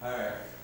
All right.